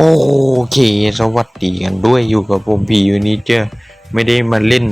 โอเค สวัสดีกันด้วยอยู่กับผมพียูนิเจอร์ไม่ได้มาเล่น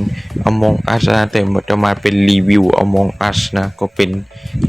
Among Us นะแต่จะมาเป็นรีวิว Among Us นะ ก็เป็น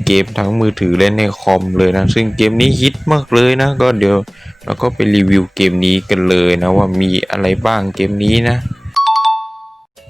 เกมทั้งมือถือและในคอมเลยนะ ซึ่งเกมนี้ฮิตมากเลยนะ ก็เดี๋ยวเราก็ไปรีวิวเกมนี้กันเลยนะว่ามีอะไรบ้างเกมนี้นะ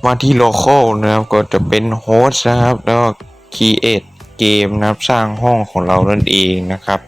มาที่ local นะครับก็จะเป็นโฮสนะครับ แล้วก็ create เกมนะครับสร้างห้องของเรานั่นเองนะครับ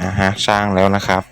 อ่าฮะสร้างแล้วนะครับ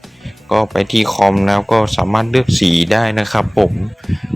ก็ไปที่คอมนะครับก็สามารถเลือกสีได้นะครับผม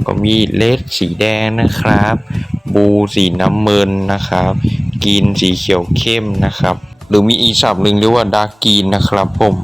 ก็มีเลดสีแดงนะครับบูสีน้ำเมินนะครับกรีนสีเขียวเข้มนะครับ หรือมีอีกศัพท์หนึ่งเรียกว่าดาร์กกรีนนะครับผม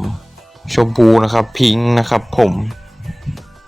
ชมพูนะครับพิงค์นะครับผม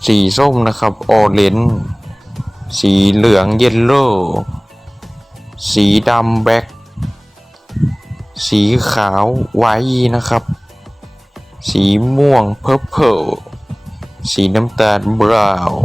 สีส้มนะครับออเรนจ์สีเหลืองเยลโล่สีดำแบล็กสีขาวไวท์นะครับ สีม่วงเพ r ร์ l ลสีน้ำตาลบราวน์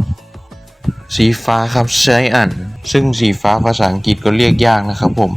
สีฟ้าครับไซอัน ซึ่งสีฟ้าภาษาอังกฤษก็เรียกยากนะครับผม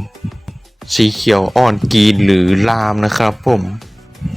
สีเขียวอ่อนกรีนหรือลามนะครับผม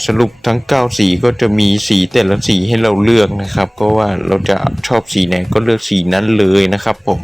สรุปทั้ง 9 สีก็จะมีสีแต่ละสีให้เราเลือกนะครับ ก็ว่าเราจะชอบสีไหนก็เลือกสีนั้นเลยนะครับผม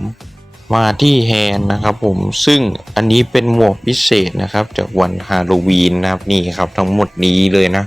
มาที่แฮนนะครับผมซึ่งอันนี้เป็นหมวกพิเศษนะครับ จากวันฮาโลวีนนะครับนี่ครับทั้งหมดนี้เลยนะ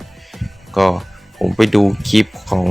ก็ผมไปดูคลิปของ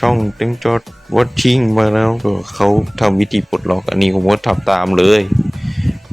ช่องตึงจอดวอ t ชิ่งมาแล้วก็เขาทำวิธีปลดล็อกอันนี้ผมก็ทำตามเลย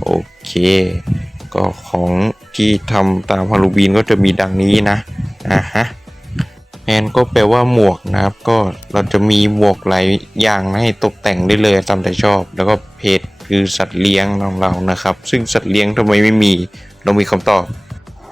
โอเค ก็ของที่ทำตามฮาโลวีนก็จะมีดังนี้นะอะฮะแฮนก็แปลว่าหมวกนะครับ ก็เราจะมีหมวกหลายอย่างให้ตกแต่งได้เลยตามใจชอบ แล้วก็เพจคือสัตว์เลี้ยงของเรานะครับ ซึ่งสัตว์เลี้ยงทำไมไม่มี เรามีคำตอบ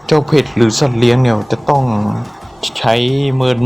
เจ้าเพจหรือสัตว์เลี้ยงเนี่ยจะต้อง ใช้เงิน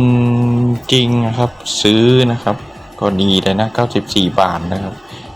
จริงนะครับ ซื้อนะครับ ก็ดีเลยนะ 94 บาทนะครับ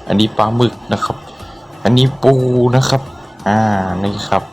อันนี้ปลาหมึกนะครับ อันนี้ปูนะครับ อ่านี่ครับ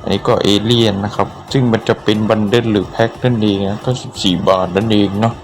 อันนี้ก็เอเลี่ยนนะครับ ซึ่งมันจะเป็นบันเดิลหรือแพ็คนั่นเองนะ94 บาทนั่นเองเนาะ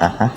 อ่าฮะ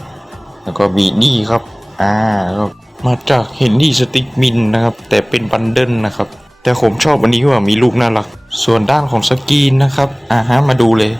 แล้วก็มีนี่ครับ อ่าก็มาจากเห็นนี่สติ๊กมินนะครับ แต่เป็นบันเดิลนะครับ แต่ผมชอบอันนี้ว่ามีลูกน่ารัก ส่วนด้านของสกรีนนะครับ อ่าฮะมาดูเลย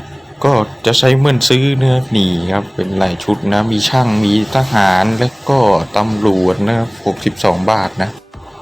ก็จะใช้เหมือนซื้อเนื้อหนีครับ เป็นหลายชุดนะ มีช่างมีทหารและก็ตำรวจนะครับ62บาทนะ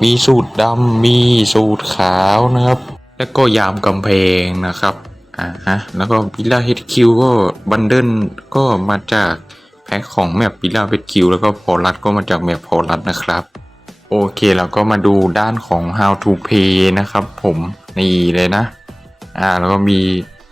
มีสูตรดำมีสูตรขาวนะครับ แล้วก็ยามกำแพงนะครับอ่าฮะแล้วก็พิล่าเฮดคิวก็บันเดิลก็มาจากแพ็คของแมปพิล่าเฮดคิวแล้วก็พอลัดก็มาจากแมปพอลัดนะครับโอเคเราก็มาดูด้านของ how to pay นะครับผม นี่เลยนะ อ่า แล้วก็มี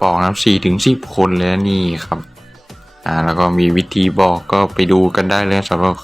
บอกนะครับสี่ถึงสิบคนเลยนะนี่ครับอ่าแล้วก็มีวิธีบอกก็ไปดูกันได้เลยสำหรับ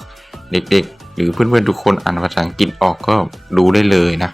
เด็กๆ หรือเพื่อนๆทุกคนอ่านภาษาอังกฤษออกก็ดูได้เลยนะ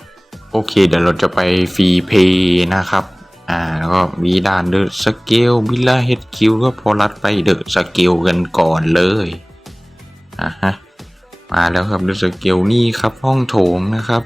โอเค เดี๋ยวเราจะไปฟรีเพย์นะครับอ่าแล้วก็มีด่านเดอะสเกลบิลล่าเฮดคิวก็พอรัดไปเดอะสเกลกันก่อนเลยอ่าฮะมาแล้วครับเดูสเกลนี่ครับห้องโถงนะครับ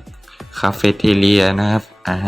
คาเฟ่เทเลียนะครับอ่า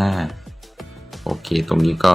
โอเค ตรงนี้ก็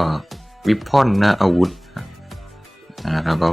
วิพอนนะอาวุธอ่าแล้วก็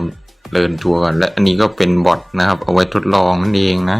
เดินทัวร์ก่อนและอันนี้ก็เป็นบอทนะครับ เอาไว้ทดลองนั่นเองนะ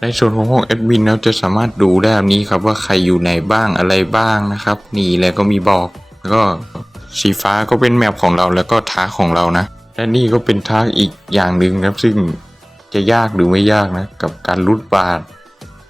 ในส่วนของห้องแอดมินเราจะสามารถดูได้แบบนี้ครับว่าใครอยู่ไหนบ้างอะไรบ้างนะครับ นี่แล้วก็มีบอกแล้วก็สีฟ้าก็เป็นแมปของเราแล้วก็ทาร์กของเรานะและนี่ก็เป็นทาร์กอีกอย่างหนึ่งนะครับ ซึ่งจะยากหรือไม่ยากนะ กับการรูดบาท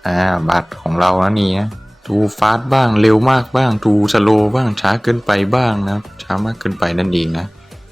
อ่าบาทของเรานะนี่นะ ทูฟาสบ้างเร็วมากบ้างทูสโลบ้างช้าเกินไปบ้างนะช้ามากเกินไปนั่นเองนะ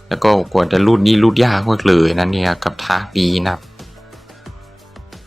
แล้วก็กว่าจะรูดนี่รูดยากมากเลยนะเนี่ยกับท้าร์กนี้นะ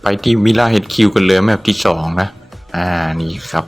ไปที่มิลาเฮดคิวกันเลยแมปที่สองนะ อ่านี่ครับ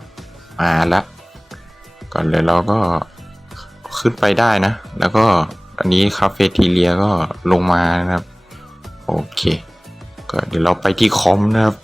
มาละก่อนเลยเราก็ขึ้นไปได้นะ แล้วก็อันนี้คาเฟ่ทีเลียก็ลงมานะครับ โอเค ก็เดี๋ยวเราไปที่คอมนะครับ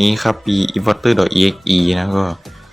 นี้ครับมี inverter.exe นะก็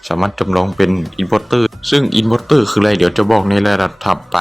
สามารถจำลองเป็น inverter ซึ่ง inverter คืออะไรเดี๋ยวจะบอกในระดับถัดไป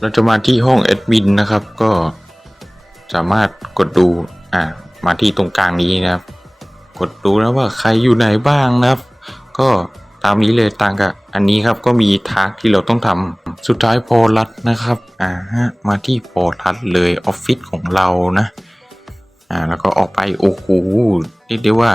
เราจะมาที่ห้องแอดมินนะครับ ก็สามารถกดดูอ่ามาที่ตรงกลางนี้นะครับ กดดูนะว่าใครอยู่ไหนบ้างนะครับ ก็ตามนี้เลยต่างกับอันนี้ครับก็มีทาร์กที่เราต้องทำสุดท้ายโพลัสนะครับอ่าฮะมาที่โพลัสเลยออฟฟิศของเรานะอ่าแล้วก็ออกไปโอ้โหเรียกได้ว่า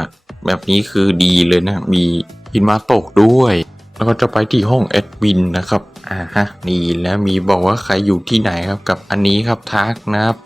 แบบนี้คือดีเลยนะ มี หินมาตกด้วย แล้วก็จะไปที่ห้องแอดมินนะครับ อ่าฮะ นี่แล้วมีบอกว่าใครอยู่ที่ไหนครับกับอันนี้ครับทักนะครับ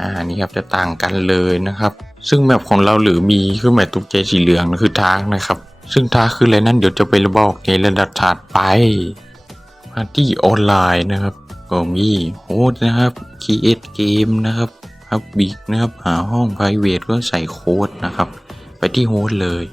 อ่านี่ครับจะต่างกันเลยนะครับ ซึ่งแมปของเราหรือมีเครื่องหมายตกใจสีเหลืองนั่นคือทางนะครับ ซึ่งทางคืออะไรนั่นเดี๋ยวจะไปบอกในระดับถัดไปปาร์ตี้ออนไลน์นะครับก็มีโฮสต์นะครับคีเอทเกมนะครับฮับบิกนะครับ หาห้อง p r i v a t ก็ใส่โค้ดนะครับ ไปที่โฮสเลย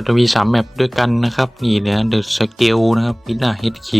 ก็จะมี 3 แมปด้วยกันนะครับ นี่นะ The Scale นะครับ p i n a HQ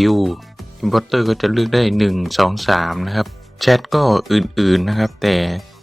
Importer ก็จะเลือกได้ 1 2 3 นะครับ แชทก็อื่นๆนะครับ แต่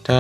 ถ้า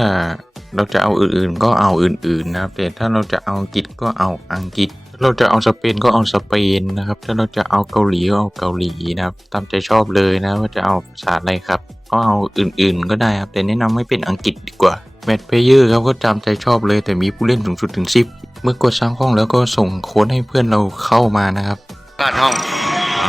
เราจะเอาอื่นๆ ก็เอาอื่นๆนะครับ แต่ถ้าเราจะเอาอังกฤษก็เอาอังกฤษ เราจะเอาสเปนก็เอาสเปนนะครับ ถ้าเราจะเอาเกาหลีก็เอาเกาหลีนะครับ ตามใจชอบเลยนะว่าจะเอาภาษาอะไรครับก็เอาอื่นๆก็ได้ครับ แต่แนะนำให้เป็นอังกฤษดีกว่า แมทเพลเยอร์ครับก็จำใจชอบเลยแต่มีผู้เล่นสูงสุดถึง 10 เมื่อกดสร้างห้องแล้วก็ส่งโค้ดให้เพื่อนเราเข้ามานะครับรหัสห้อง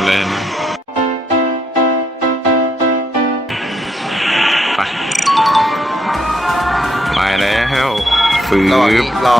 เลยนะไปไปแล้วฝืระหว่างบนี้รอ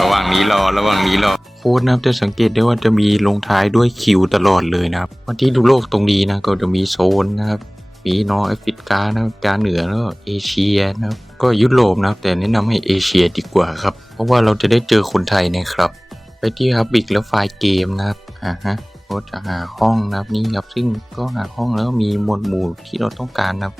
ระหว่างนี้รอระหว่างนี้รอโค้ดนะครับจะสังเกตได้ว่าจะมีลงท้ายด้วยคิวตลอดเลยนะครับวันที่ดูโลกตรงนี้นะก็จะมีโซนนะครับมีนอร์แอฟริกานะครับกาเหนือแล้วก็เอเชียนะครับ ก็ยุโรปนะครับ แต่แนะนำให้เอเชียดีกว่าครับ เพราะว่าเราจะได้เจอคนไทยนะครับ ไปที่ฮับบิกแล้วไฟล์เกมนะครับอ่าฮะก็จะหาห้องนะครับนี่ครับ ซึ่งก็หาห้องแล้วมีหมวดหมู่ที่เราต้องการนะครับ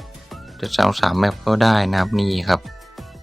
จะเอาสามแมปก็ได้นะครับนี่ครับ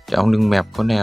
จะเอาหนึ่งแมปก็ได้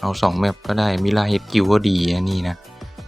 เอาสองแมปก็ได้มิลาเฮดกิวก็ดีนะนี่นะ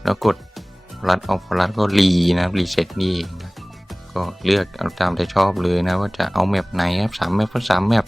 แล้วกดรัดเอาพลัดก็รีนะครับรีเซ็ตนี่เองนะก็เลือกเอาตามใจชอบเลยนะว่าจะเอาแมปไหนครับสามแมปก็สามแมป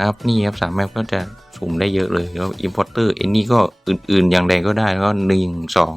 ครับนี่ครับสามแมปก็จะสุ่มได้เยอะเลยแล้ว importer เอ็นนี่ก็อื่นๆอย่างใดก็ได้แล้วก็หนึ่งสอง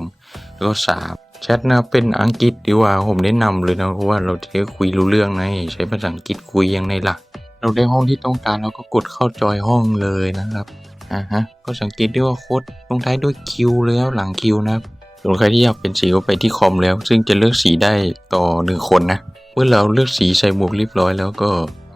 แล้วก็สามแชทนะเป็นอังกฤษดีกว่าผมแนะนำเลยนะเพราะว่าเราจะได้คุยรู้เรื่องไงใช้ภาษาอังกฤษคุยยังไงล่ะเราได้ห้องที่ต้องการเราก็กดเข้าจอยห้องเลยนะครับอ่าฮะก็สังเกตได้ว่าโค้ดลงท้ายด้วยคิวแล้วหลังคิวนะครับส่วนใครที่อยากเป็นสีก็ไปที่คอมแล้ว ซึ่งจะเลือกสีได้ต่อหนึ่งคนนะเมื่อเราเลือกสีใส่หมวกเรียบร้อยแล้วก็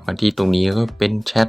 มาที่ตรงนี้ก็เป็นแชท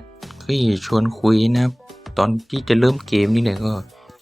ที่ชวนคุยนะครับ ตอนที่จะเริ่มเกมนี่เลยก็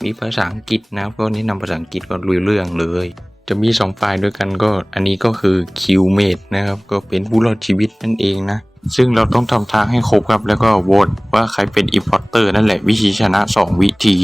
มีภาษาอังกฤษนะครับก็แนะนำภาษาอังกฤษก็ลุยเรื่องเลย จะมีสองฝ่ายด้วยกันก็อันนี้ก็คือคิวเมดนะครับ ก็เป็นผู้รอดชีวิตนั่นเองนะ ซึ่งเราต้องทำทางให้ครบครับ แล้วก็โหวตว่าใครเป็นอิ p พอร์เตอร์นั่นแหละวิธีชนะ 2 วิธี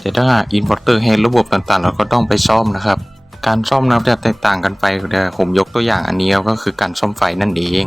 แต่ถ้าอินพอร์เตอร์แฮระบบต่างๆ เราก็ต้องไปซ่อมนะครับ การซ่อมนะครับจะแตกต่างกันไปแต่ผมยกตัวอย่างอันนี้ก็คือการซ่อมไฟนั่นเอง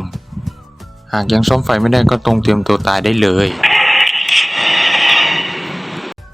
หากยังซ่อมไฟไม่ได้ก็ตรงเตรียมตัวตายได้เลย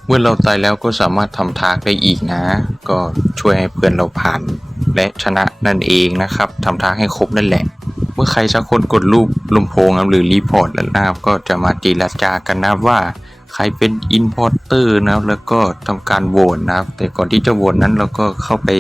เมื่อเราตายแล้วก็สามารถทำทากได้อีกนะ ก็ช่วยให้เพื่อนเราผ่าน และชนะนั่นเองนะครับทำทางให้ครบนั่นแหละ เมื่อใครสักคนกดรูปลำโพงหรือรีพอร์ตแล้วนะครับก็จะมาเจรจากันนะว่าใครเป็นอินพอร์เตอร์นะครับแล้วก็ทำการโหวตนะครับ แต่ก่อนที่จะโหวตนั้นเราก็เข้าไป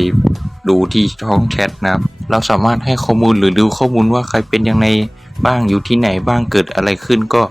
ดูที่ช่องแชทนะครับ เราสามารถให้ข้อมูลหรือดูข้อมูลว่าใครเป็นยังไง บ้างอยู่ที่ไหนบ้างเกิดอะไรขึ้นก็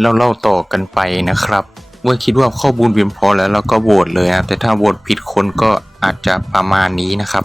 เล่าเล่าต่อกันไปนะครับเมื่อคิดว่าข้อมูลเพียงพอแล้วเราก็โหวตเลยนะแต่ถ้าโหวตผิดคนก็อาจจะประมาณนี้นะครับ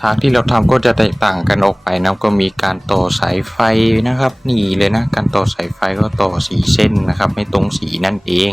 ทางที่เราทำก็จะแตกต่างกันออกไปนะก็มีการต่อสายไฟนะครับ นี่เลยนะ การต่อสายไฟก็ต่อสีเส้นนะครับให้ตรงสีนั่นเอง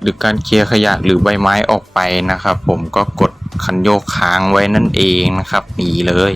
หรือการเคลียร์ขยะหรือใบไม้ออกไปนะครับ ผมก็กดคันโยกค้างไว้นั่นเองนะครับหนีเลย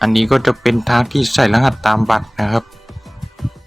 อันนี้ก็จะเป็นทางที่ใส่รหัสตามบัตรนะครับ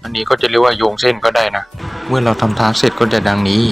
อันนี้ก็จะเรียกว่าโยงเส้นก็ได้นะ เมื่อเราทำทางเสร็จก็จะดังนี้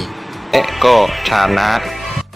แอะก็ชานะ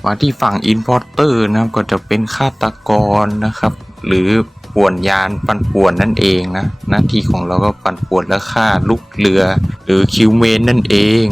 มาที่ฝั่ง Importer นะครับก็จะเป็นฆาตกรนะครับ หรือป่วนยานปันป่วนนั่นเองนะหน้าที่ของเราก็ปันป่วนและฆ่าลูกเรือ หรือคิวเมนนั่นเอง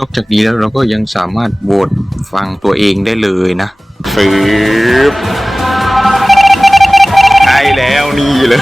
นอกจากนี้แล้วเราก็ยังสามารถโหวตฟังตัวเองได้เลยนะฟืบใช่แล้วนี่เล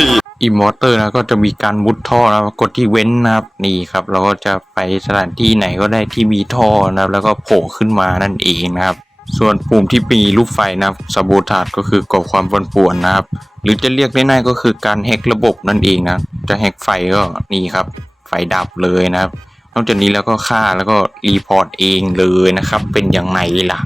ยอิมมอร์เตอร์นะก็จะมีการมุดท่อนะกดที่เว้นนะครับนี่ครับเราก็จะไปสถานที่ไหนก็ได้ที่มีท่อนะครับ แล้วก็โผล่ขึ้นมานั่นเองนะครับ ส่วนปุ่มที่มีรูปไฟนะครับสบูทาดก็คือก่อความปั่นป่วนนะครับ หรือจะเรียกง่ายๆก็คือการแฮกระบบนั่นเองนะจะแฮกไฟก็นี่ครับไฟดับเลยนะครับ นอกจากนี้แล้วก็ค่าแล้วก็รีพอร์ตเองเลยนะครับ เป็นยังไงล่ะ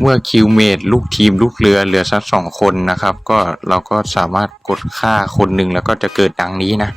เมื่อคิวเมดลูกทีมลูกเรือเหลือสักสองคนนะครับ ก็เราก็สามารถกดค่าคนหนึ่งแล้วก็จะเกิดดังนี้นะ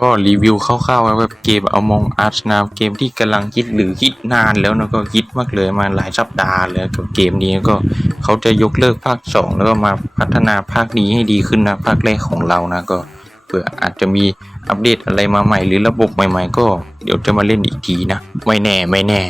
ก็รีวิวคร่าวๆแบบเกม Among Us นะเกมที่กำลังคิดหรือคิดนานแล้วนะก็คิดมากเลยมาหลายสัปดาห์แล้วกับเกมนี้ก็เขาจะยกเลิกภาค 2 แล้วก็มาพัฒนาภาคนี้ให้ดีขึ้นนะภาคแรกของเรานะก็เผื่ออาจจะมีอัปเดตอะไรมาใหม่หรือระบบใหม่ ๆ ก็เดี๋ยวจะมาเล่นอีกทีนะ ไม่แน่ไม่แน่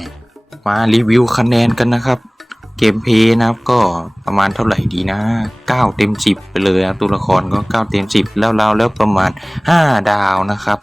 มารีวิวคะแนนกันนะครับ เกมเพย์นะครับก็ประมาณเท่าไหร่ดีนะ 9 เต็ม 10 ไปเลยนะตัวละครก็ 9 เต็ม 10 แล้วเราแล้วประมาณ 5 ดาวนะครับ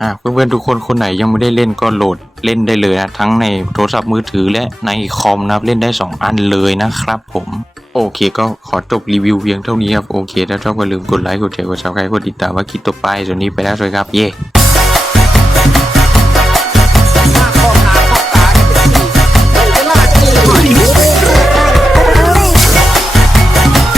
อะเพื่อนๆทุกคนคนไหนยังไม่ได้เล่นก็โหลดเล่นได้เลยนะทั้งในโทรศัพท์มือถือและในคอมนะครับเล่นได้ 2 อันเลยนะครับผมโอเคก็ขอจบรีวิวเพียงเท่านี้ครับโอเคถ้าชอบก็ลืมกดไลค์กดแชร์กดซับสไครต์กดติดตามว่าคลิปต่อไปส่วนนี้ไปแล้วสวัสดีครับเย้